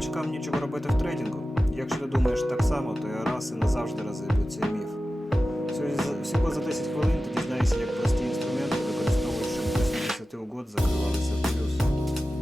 новачкам нічого робити в трейдингу? Якщо ти думаєш так само, то я раз і назавжди розіб'ю цей міф. Всього за- 10 хвилин ти дізнаєшся, як прості інструменти, використовують, щоб до 70 угод закривалися в плюс.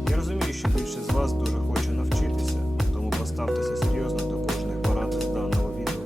Я розумію, що більшість з вас дуже хоче навчитися, тому поставтеся серйозно до кожної поради з даного відео.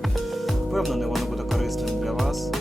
Впевнений, воно буде корисним для вас,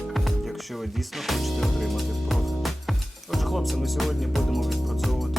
якщо ви дійсно хочете отримати профіт. Отже, хлопці, ми сьогодні будемо відпрацьовувати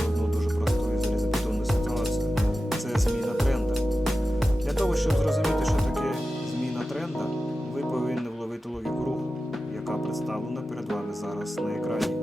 щоб зрозуміти, що таке зміна тренда, ви повинні вловити логіку руху, яка представлена перед вами зараз на екрані.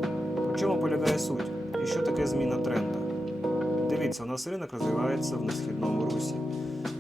У чому полягає суть? І що таке зміна тренда? Дивіться, у нас ринок розвивається в несхідному русі.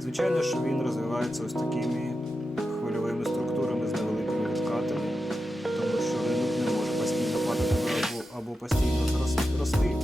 Звичайно, що він розвивається ось такими хвильовими структурами з невеликими відкатами, тому що ринок не може постійно падати або, або постійно рости.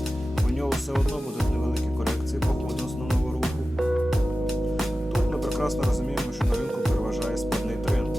У нього все одно будуть невеликі корекції по ходу прекрасно розуміємо, що на ринку переважає спадний тренд.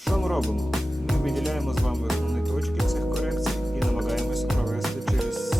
Що ми робимо? Ми виділяємо з вами основні точки цих корекцій і намагаємося провести через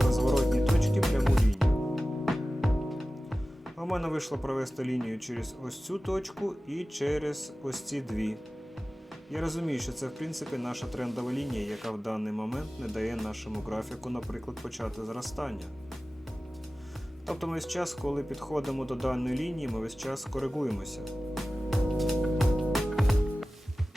розворотні точки пряму лінію. У мене вийшло провести лінію через ось цю точку і через ось ці дві. Я розумію, що це в принципі наша трендова лінія, яка в даний момент не дає нашому графіку, наприклад, почати зростання. Тобто ми весь час, коли підходимо до даної лінії, ми весь час коригуємося.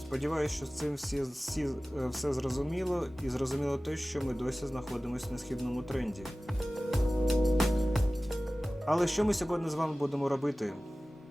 Сподіваюсь, що з цим всі, всі, е, все зрозуміло і зрозуміло те, що ми досі знаходимося на східному тренді. Але що ми сьогодні з вами будемо робити?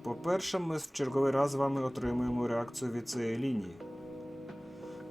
По-перше, ми в черговий раз з вами отримуємо реакцію від цієї лінії.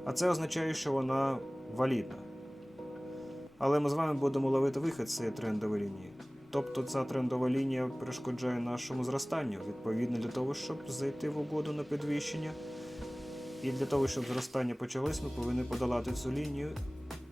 А це означає, що вона валідна. Але ми з вами будемо ловити вихід з цієї трендової лінії. Тобто ця трендова лінія перешкоджає нашому зростанню, відповідно для того, щоб зайти в угоду на підвищення. І для того, щоб зростання почалось, ми повинні подолати цю лінію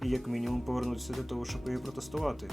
і як мінімум повернутися для того, щоб її протестувати.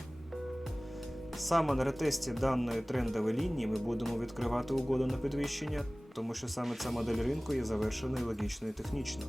Саме на ретесті даної трендової лінії ми будемо відкривати угоду на підвищення, тому що саме ця модель ринку є завершеною логічно і технічно.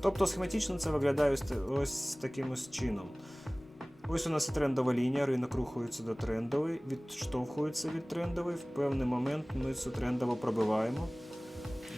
Тобто схематично це виглядає ось, та- ось таким ось чином. Ось у нас трендова лінія, ринок рухається до трендової, відштовхується від трендової. В певний момент ми цю трендову пробиваємо.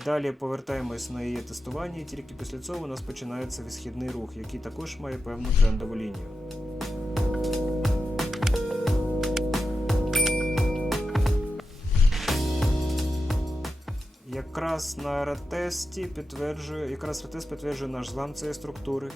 Далі повертаємось на її тестування, і тільки після цього у нас починається висхідний рух, який також має певну трендову лінію. Якраз на ретесті підтверджує, якраз ретест підтверджує наш злам цієї структури.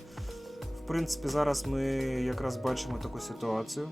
В принципі, зараз ми якраз бачимо таку ситуацію.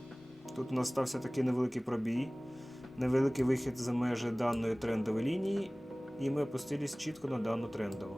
Тут у нас стався такий невеликий пробій, невеликий вихід за межі даної трендової лінії, і ми опустились чітко на дану трендову.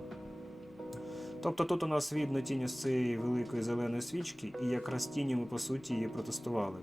Тобто тут у нас видно тінь з цієї великої зеленої свічки, і якраз тіні ми по суті її протестували.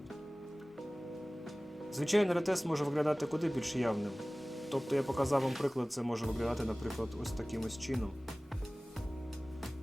Звичайно, ретест може виглядати куди більш явним. Тобто я показав вам приклад, це може виглядати, наприклад, ось таким ось чином.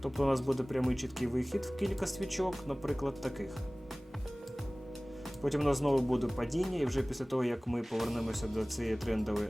Тобто у нас буде прямий чіткий вихід в кілька свічок, наприклад, таких. Потім у нас знову буде падіння, і вже після того, як ми повернемося до цієї трендової,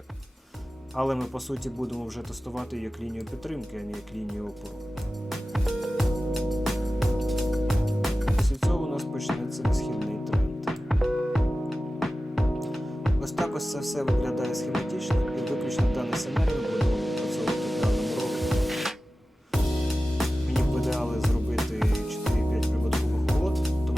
але ми по суті будемо вже тестувати як лінію підтримки, а не як лінію опору. Після цього у нас почнеться висхідний Ось це все виглядає схематично, і виключно даний сценарій ми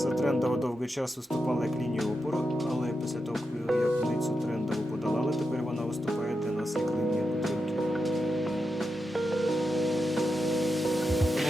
Ця трендова довгий час виступала як лінія опору, але після того, як вони цю трендову подолали, тепер вона виступає для нас як лінія підтримки.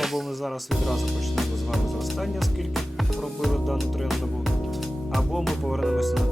Або ми зараз відразу почнемо з вами зростання, скільки пробили дану трендову, або ми повернемося на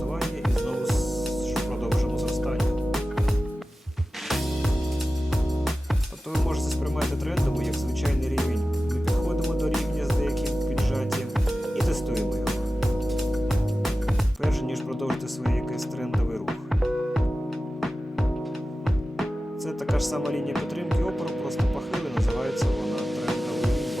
сама лінія підтримки опору просто похили, називається вона трендова лінія.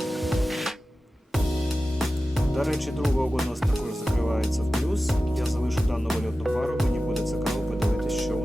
До речі, угода у нас також закривається в плюс. Я залишу дану валютну пару, мені буде цікаво подивитися, що у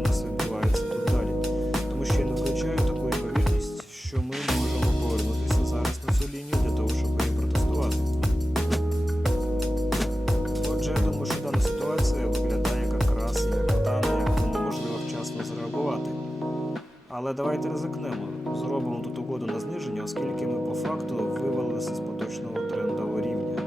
давайте ризикнемо. Зробимо тут угоду на зниження, оскільки ми по факту вивалилися з поточного трендового рівня.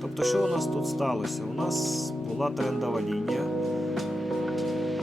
Тобто, що у нас тут сталося? У нас була трендова лінія,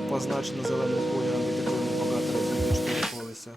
позначена зеленим кольором, від якої ми багато разів відштовхувалися.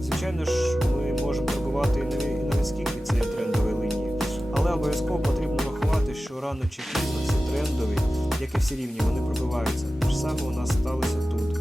Звичайно ж, що рано чи пізно ці трендові, як і всі рівні, вони пробиваються. Те ж саме у нас сталося тут.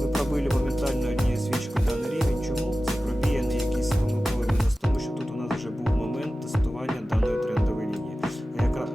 Ми пробили моментально однією свічкою даний рівень. Чому? Це пробіє не якийсь помилковий мінус, тому що тут у нас вже був момент тестування даної трендової лінії.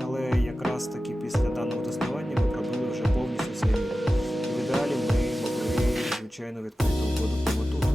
Але якраз таки після даного тестування ми пробили вже повністю цей рівень. І в ідеалі ми могли, звичайно, відкрити угоду прямо тут.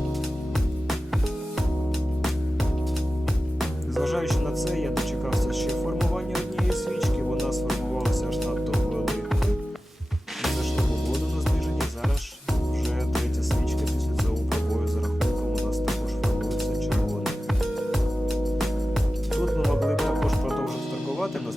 Незважаючи на це, я дочекався ще формування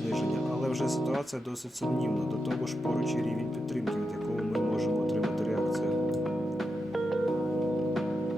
зниження, але вже ситуація досить сумнівна. До того ж поруч є рівень підтримки, від якого ми можемо отримати реакцію.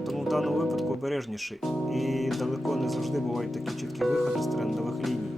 Тому в даному випадку обережніший. І далеко не завжди бувають такі чіткі виходи з трендових ліній.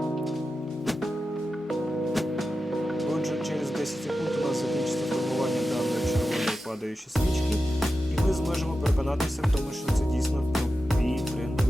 Отже, через 10 секунд у нас закінчиться формування даної червоної падаючої свічки, і ми зможемо переконатися в тому, що це дійсно пробій трендової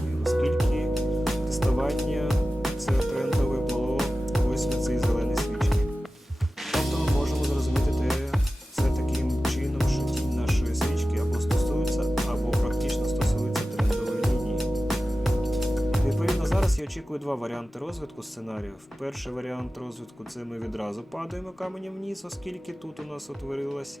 Очікую два варіанти розвитку сценаріїв. Перший варіант розвитку це ми відразу падаємо каменем вниз, оскільки тут у нас утворилась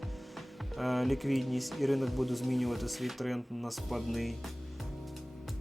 е, ліквідність і ринок буде змінювати свій тренд на спадний.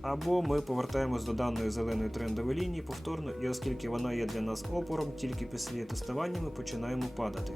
Або ми повертаємось до даної зеленої трендової лінії повторно, і оскільки вона є для нас опором, тільки після тестування ми починаємо падати.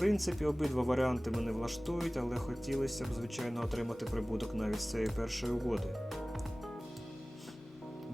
Принципі, обидва варіанти мене влаштують, але хотілося б, звичайно, отримати прибуток навіть з цієї першої угоди.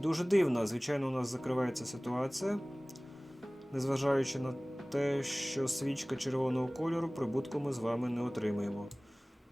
Дуже дивно, звичайно, у нас закривається ситуація, незважаючи на те, що свічка червоного кольору прибутку ми з вами не отримаємо,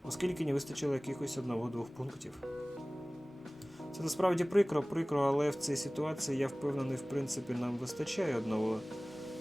оскільки не вистачило якихось одного-двох пунктів. Це насправді прикро, прикро, але в цій ситуації я впевнений, в принципі, нам вистачає одного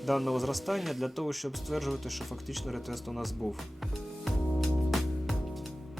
даного зростання для того, щоб стверджувати, що фактично ретест у нас був.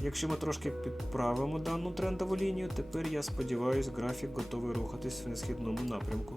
Якщо ми трошки підправимо дану трендову лінію, тепер я сподіваюся, графік готовий рухатись в східному напрямку.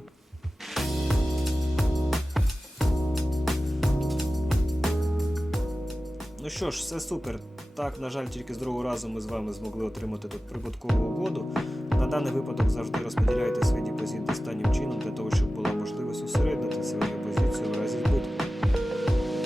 Ну що ж, все супер. Так, на жаль, тільки з другого разу ми з вами змогли отримати тут прибуткову угоду. На даний випадок завжди розподіляйте свій депозит останнім чином для того, щоб була можливість усереднити свою позицію в разі збитку.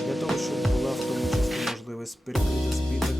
Для того, щоб була в тому числі можливість перекрити збиток,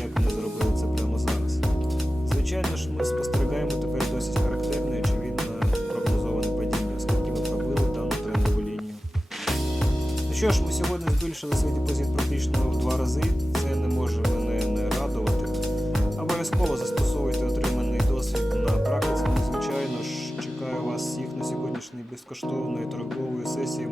як ми зробили це прямо зараз. Звичайно ж, ми спостерігаємо тепер досить характерне очевидно прогнозоване падіння, оскільки ми пробили дану трендову лінію. Ну що ж, ми сьогодні збільшили свій депозит практично в два рази. Обов'язково застосовуйте